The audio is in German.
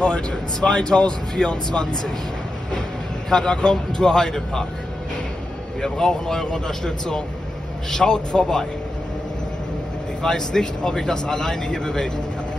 heute 2024. Katakombentour Heidepark. Wir brauchen eure Unterstützung. Schaut vorbei. Ich weiß nicht, ob ich das alleine hier bewältigen kann.